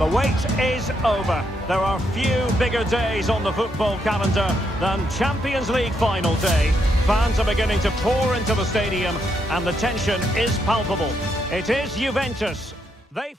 The wait is over. There are few bigger days on the football calendar than Champions League final day. Fans are beginning to pour into the stadium and the tension is palpable. It is Juventus. They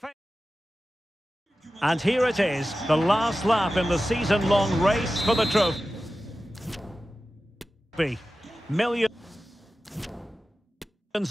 And here it is, the last lap in the season-long race for the trophy. Millions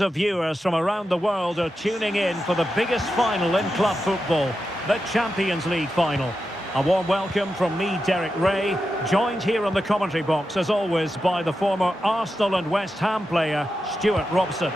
of viewers from around the world are tuning in for the biggest final in club football the Champions League final. A warm welcome from me, Derek Ray, joined here in the commentary box, as always, by the former Arsenal and West Ham player, Stewart Robson.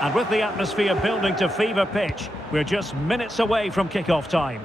And with the atmosphere building to fever pitch, we're just minutes away from kick-off time.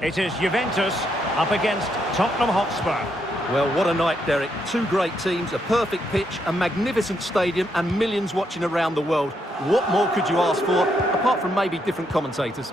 It is Juventus up against Tottenham Hotspur. Well, what a night, Derek. Two great teams, a perfect pitch, a magnificent stadium, and millions watching around the world. What more could you ask for, apart from maybe different commentators?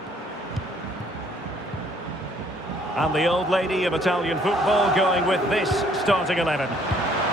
And the old lady of Italian football going with this starting 11.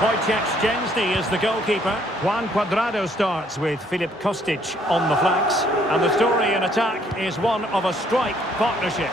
Wojciech Szczęsny is the goalkeeper. Juan Cuadrado starts with Filip Kostic on the flanks. And the story in attack is one of a strike partnership.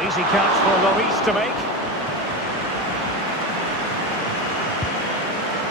Easy catch for Lloris to make.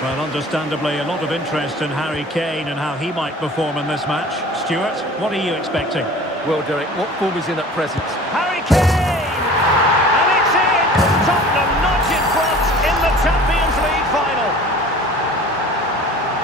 Well, understandably, a lot of interest in Harry Kane and how he might perform in this match. Stuart, what are you expecting? Well, Derek, what form is in at present? Harry and it's in! Tottenham nudge in front in the Champions League final.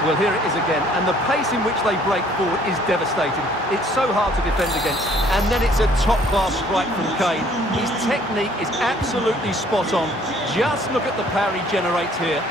Well, here it is again, and the pace in which they break forward is devastating. It's so hard to defend against, and then it's a top-class strike from Kane. His technique is absolutely spot on. Just look at the power he generates here.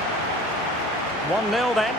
1-0 then.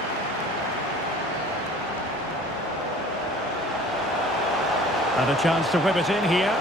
And a chance to whip it in here.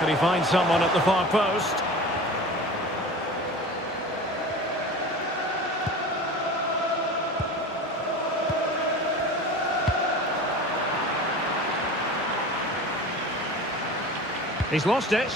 Can he find someone at the far post? He's lost it.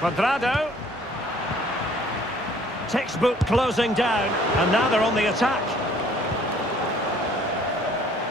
Cuadrado. Textbook closing down, and now they're on the attack.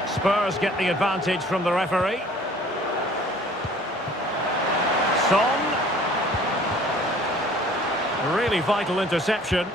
Spurs get the advantage from the referee. Son. Really vital interception.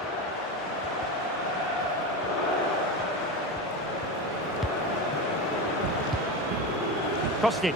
Kostic.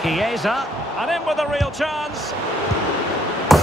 Chiesa. And in with a real chance.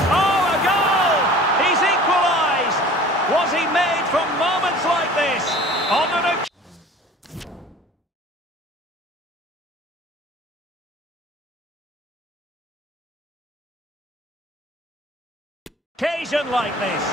Oh, a goal! He's equalised! Was he made from moments like this? On an occasion like this.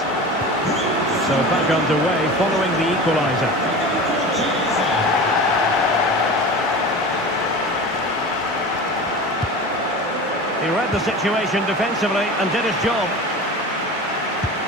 So back underway following the equaliser. He read the situation defensively and did his job.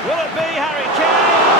Will it be Harry Kane?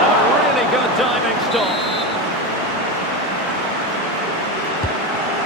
a really good diving stop.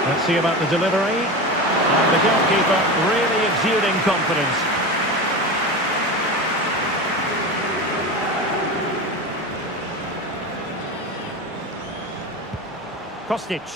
Let's see about the delivery. And the goalkeeper really exuding confidence. Kostic.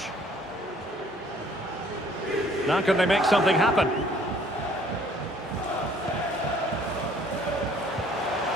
Now can they make something happen?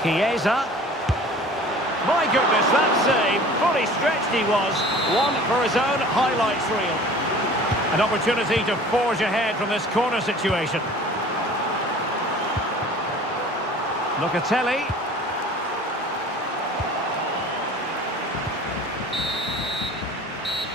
Chiesa. My goodness, that save. Fully stretched he was. One for his own highlights reel. An opportunity to forge ahead from this corner situation. Locatelli.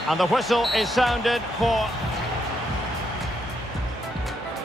And the whistle is sounded for...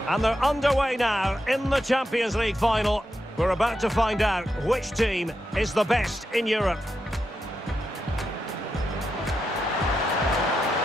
And they're underway now in the Champions League final. We're about to find out which team is the best in Europe.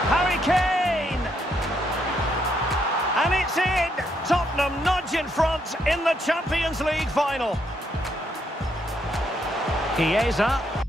Harry Kane! And it's in! Tottenham nudge in front in the Champions League final. Chiesa.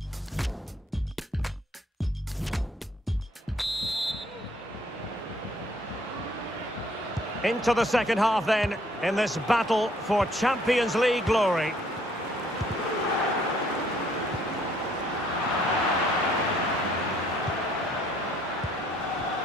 Into the second half then, in this battle for Champions League glory.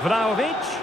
Vlahovic.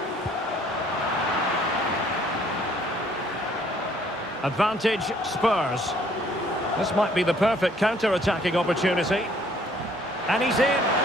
Advantage Spurs. This might be the perfect counter-attacking opportunity. And he's in.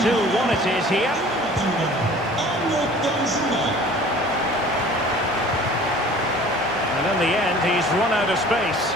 2-1 it is here. And in the end, he's run out of space.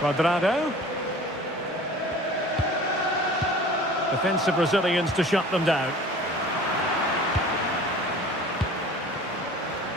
Cuadrado. Defensive Brazilians to shut them down.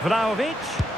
Vlahovic.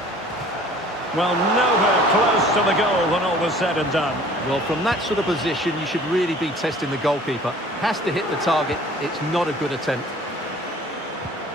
Well, nowhere close to the goal when all was said and done. Well, from that sort of position, you should really be testing the goalkeeper. Has to hit the target. It's not a good attempt.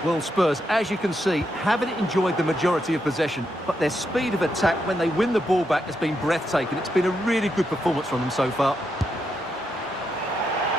Well, Spurs, as you can see, haven't enjoyed the majority of possession, but their speed of attack when they win the ball back has been breathtaking. It's been a really good performance from them so far.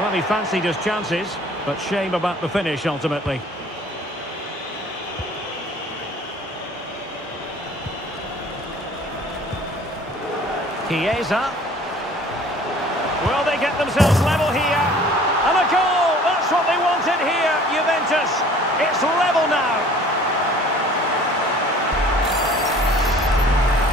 Well, he fancied his chances, but shame about the finish ultimately. Chiesa. Will they get themselves level here? And a goal! That's what they wanted here, Juventus. It's level now.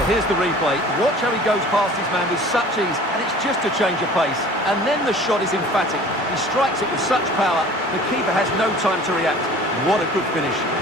Well, here's the replay. Watch how he goes past his man with such ease, and it's just a change of pace. And then the shot is emphatic. He strikes it with such power, the keeper has no time to react. What a good finish.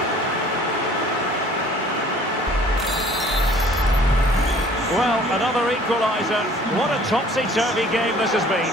Well, another equaliser. What a topsy-turvy game this has been.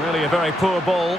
Really a very poor ball.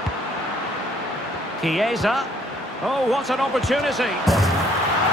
Chiesa. Oh, what an opportunity.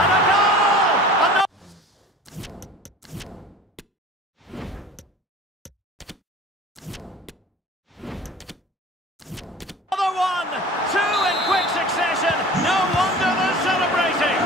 And a goal! A no- Another one! Two in quick succession! No wonder they're celebrating!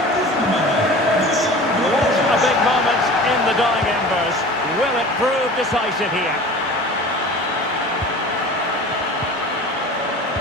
What a big moment in the dying embers. Will it prove decisive here?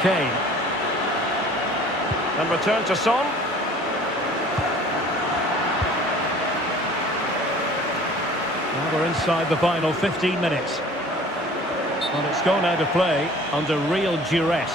Kane. And return to Son. Now we're inside the final 15 minutes. And it's gone out of play under real duress.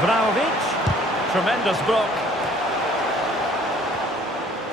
Vlahovic. Tremendous block.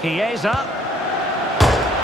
Chiesa.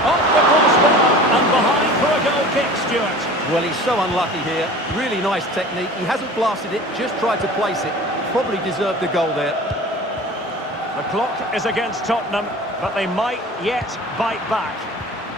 Off the crossbar and behind for a goal kick, Stuart. Well, he's so unlucky here. Really nice technique. He hasn't blasted it, just tried to place it. Probably deserved the goal there. The clock is against Tottenham, but they might yet bite back.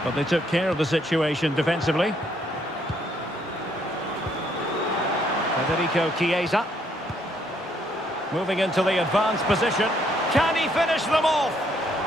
But they took care of the situation defensively. Federico Chiesa. Moving into the advanced position. Can he finish them off?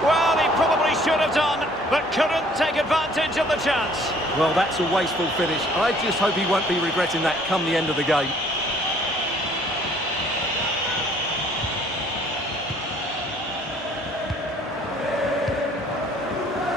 Well, he probably should have done, but couldn't take advantage of the chance. Well, that's a wasteful finish. I just hope he won't be regretting that come the end of the game.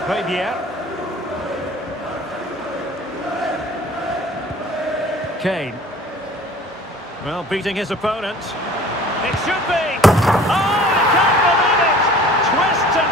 Fabier. Kane. Well, beating his opponent. It should be! Oh,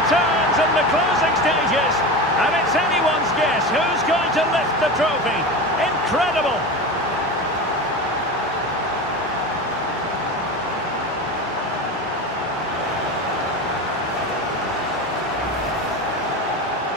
turns in the closing stages. And it's anyone's guess who's going to lift the trophy. Incredible!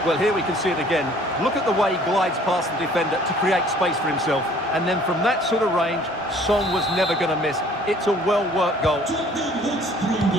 Well, here we can see it again. Look at the way he glides past the defender to create space for himself. And then from that sort of range, Son was never going to miss. It's a well-worked goal.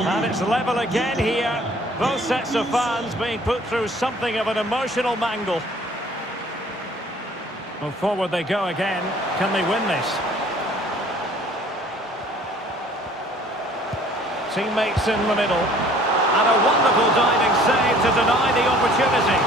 And it's level again here. Both sets of fans being put through something of an emotional mangle. Well, forward they go again. Can they win this? Teammates in the middle. And a wonderful diving save to deny the opportunity.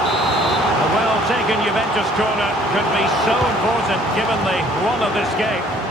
A well-taken Juventus corner could be so important given the run of this game.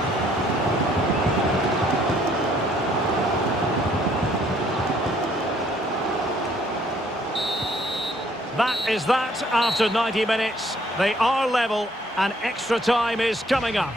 That is that after 90 minutes. They are level and extra time is coming up.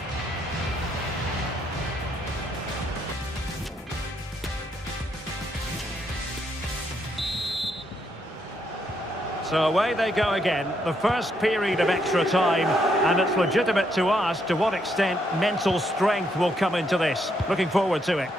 So away they go again, the first period of extra time, and it's legitimate to ask to what extent mental strength will come into this. Looking forward to it.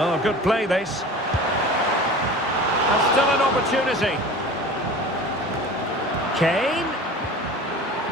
Oh, good play this. And still an opportunity. Kane.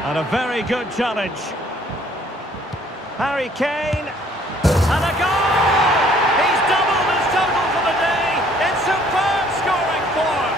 And a very good challenge. Harry Kane. And a goal! He's doubled his total for the day. It's superb scoring form.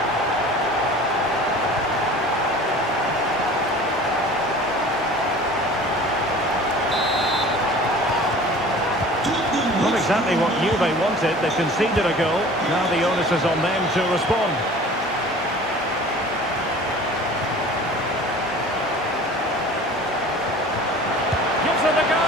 Not exactly what Juve wanted. They conceded a goal. Now the onus is on them to respond. Gives it a go.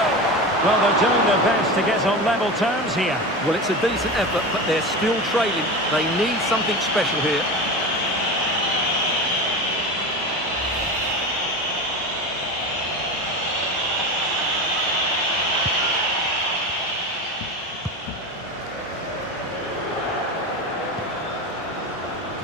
Well, they're doing their best to get on level terms here. Well, it's a decent effort, but they're still trailing. They need something special here.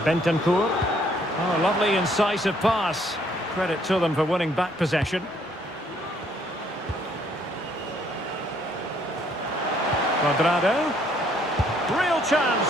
Bentancur. Oh, lovely incisive pass. Credit to them for winning back possession. Cuadrado. Real chance.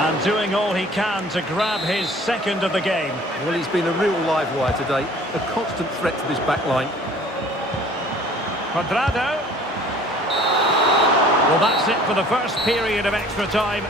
And doing all he can to grab his second of the game. Well, he's been a real live wire today. A constant threat to this back line. Cuadrado. Well, that's it for the first period of extra time.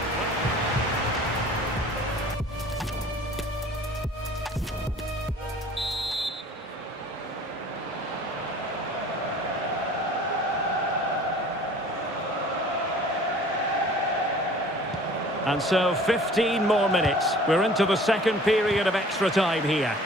And so 15 more minutes. We're into the second period of extra time here.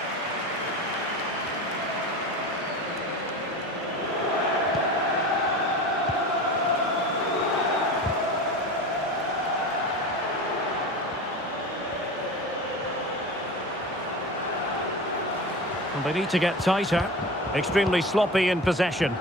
And they need to get tighter. Extremely sloppy in possession.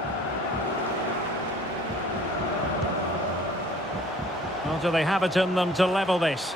Well, do they have it in them to level this?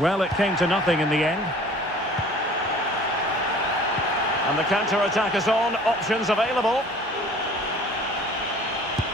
Well, it came to nothing in the end. And the counter-attack is on. Options available.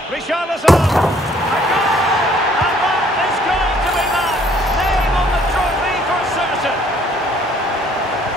Richarlison! A goal! And that is going to be that! Name on the trophy for certain!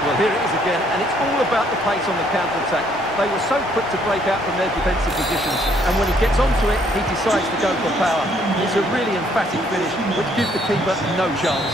Well, here it is again, and it's all about the pace on the counter-attack. They were so quick to break out from their defensive positions, and when he gets onto it, he decides to go for power. It's a really emphatic finish, which gives the keeper no chance.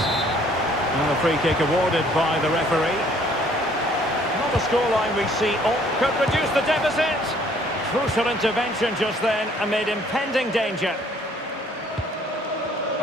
And the free kick awarded by the referee. Not a scoreline we see. Oh, could reduce the deficit. Crucial intervention just then amid impending danger.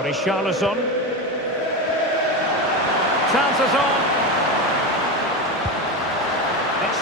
Richarlison. Chances on.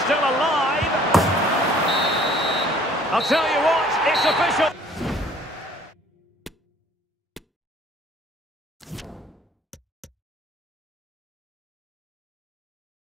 Still alive. I'll tell you what, it's official.